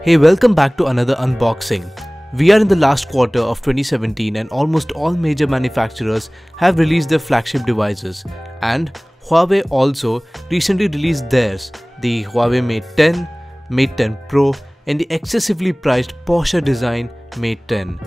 Hey, welcome back to another unboxing. We are in the last quarter of 2017 and almost all major manufacturers have released their flagship devices and Huawei also recently released theirs, the Huawei Mate 10, Mate 10 Pro and the excessively priced Porsche design Mate 10.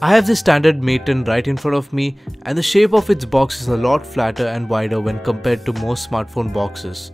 I have the standard Mate 10 right in front of me and the shape of its box is a lot flatter and wider when compared to most smartphone boxes.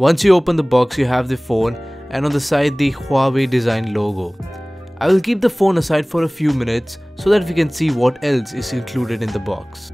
Once you open the box you have the phone and on the side the Huawei design logo. I will keep the phone aside for a few minutes so that we can see what else is included in the box.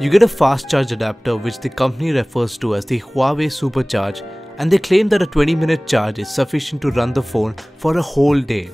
You get a fast charge adapter which the company refers to as the Huawei Supercharge and they claim that a 20 minute charge is sufficient to run the phone for a whole day.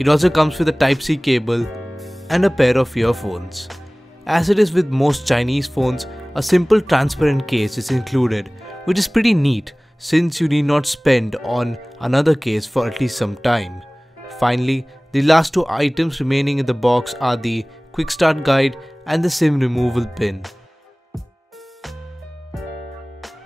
It also comes with a Type-C cable and a pair of earphones. As it is with most Chinese phones, a simple transparent case is included which is pretty neat since you need not spend on another case for at least some time. Finally, the last two items remaining in the box are the quick start guide and the SIM removal pin.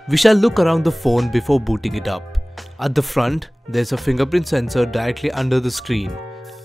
We shall look around the phone before booting it up. At the front, there's a fingerprint sensor directly under the screen.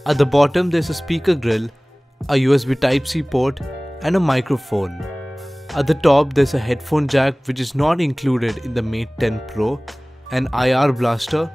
At the bottom, there's a speaker grill, a USB Type-C port and a microphone. At the top, there's a headphone jack which is not included in the Mate 10 Pro, an IR blaster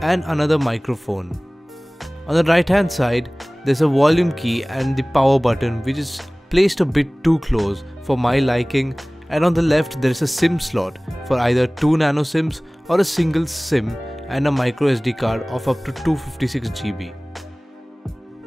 and another microphone. On the right hand side, there's a volume key and the power button which is placed a bit too close for my liking and on the left there is a SIM slot for either 2 nano SIMs or a single SIM and a micro SD card of up to 256GB.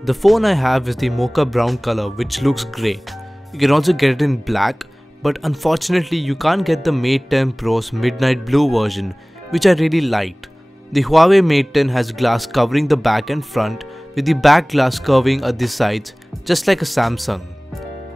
The phone I have is the mocha brown color which looks great. You can also get it in black but unfortunately you can't get the Mate 10 Pro's midnight blue version which I really liked. The Huawei Mate 10 has glass covering the back and front with the back glass curving at the sides just like a Samsung.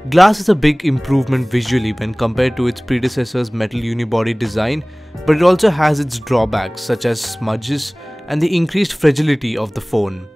Glass is a big improvement visually when compared to its predecessor's metal unibody design, but it also has its drawbacks such as smudges and the increased fragility of the phone.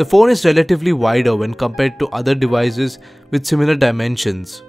The phone is relatively wider when compared to other devices with similar dimensions,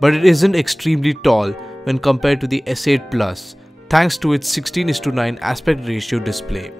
but it isn't extremely tall when compared to the S8 Plus thanks to its 16:9 aspect ratio display.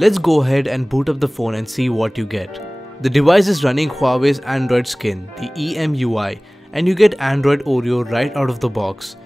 Let's go ahead and boot up the phone and see what you get. The device is running Huawei's Android skin, the EMUI, and you get Android Oreo right out of the box.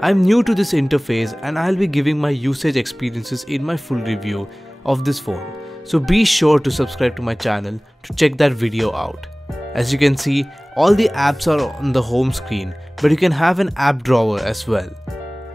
I'm new to this interface and I'll be giving my usage experiences in my full review of this phone, so be sure to subscribe to my channel to check that video out. As you can see, all the apps are on the home screen, but you can have an app drawer as well.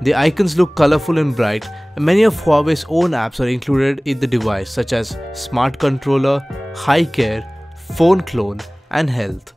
The icons look colorful and bright, and many of Huawei's own apps are included in the device such as Smart Controller, HiCare, phone clone, and health.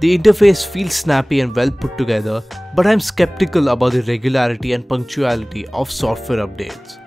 The interface feels snappy and well put together, but I'm skeptical about the regularity and punctuality of software updates.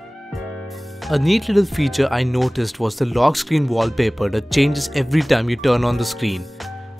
A neat little feature I noticed was the lock screen wallpaper that changes every time you turn on the screen.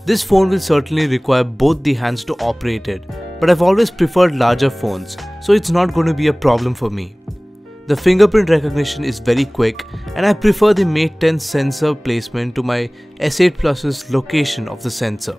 This phone will certainly require both the hands to operate it, but I've always preferred larger phones, so it's not going to be a problem for me. The fingerprint recognition is very quick and I prefer the Mate 10 sensor placement to my S8 Plus's location of the sensor.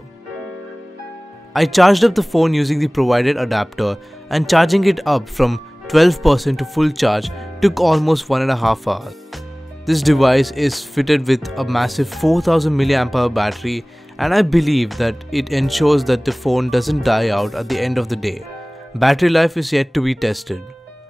I charged up the phone using the provided adapter and charging it up from 12% to full charge took almost one and a half hours. This device is fitted with a massive 4000 mAh battery and I believe that it ensures that the phone doesn't die out at the end of the day. Battery life is yet to be tested.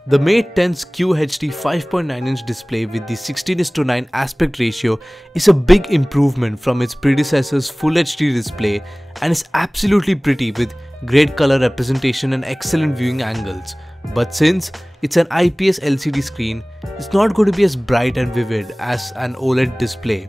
The Mate 10's QHD 5.9-inch display with the 16:9 aspect ratio is a big improvement from its predecessor's Full HD display and is absolutely pretty with great color representation and excellent viewing angles. But since it's an IPS LCD screen, it's not going to be as bright and vivid as an OLED display.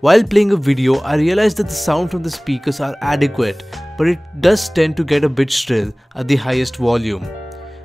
While playing a video, I realized that the sound from the speakers are adequate, but it does tend to get a bit shrill at the highest volume.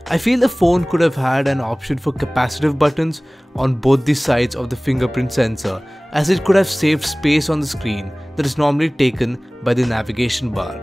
I feel the phone could have had an option for capacitive buttons on both the sides of the fingerprint sensor as it could have saved space on the screen that is normally taken by the navigation bar.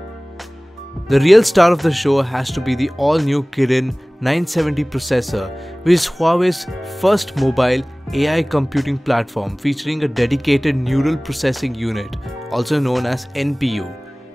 The real star of the show has to be the all-new Kirin 970 processor which is Huawei's first mobile AI computing platform featuring a dedicated neural processing unit also known as NPU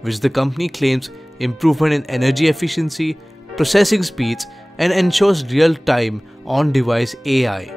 which the company claims improvement in energy efficiency, processing speeds, and ensures real-time on-device AI.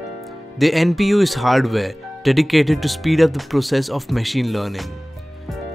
The NPU is hardware dedicated to speed up the process of machine learning.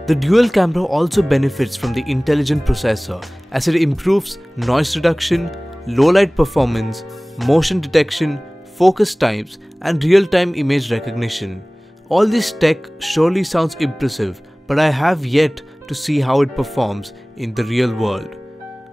The dual camera also benefits from the intelligent processor as it improves noise reduction, low light performance, motion detection, focus times, and real-time image recognition. All this tech surely sounds impressive, but I have yet to see how it performs in the real world.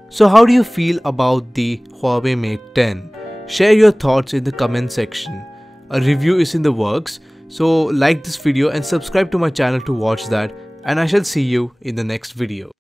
So how do you feel about the Huawei Mate 10? Share your thoughts in the comment section. A review is in the works, so like this video and subscribe to my channel to watch that and I shall see you in the next video.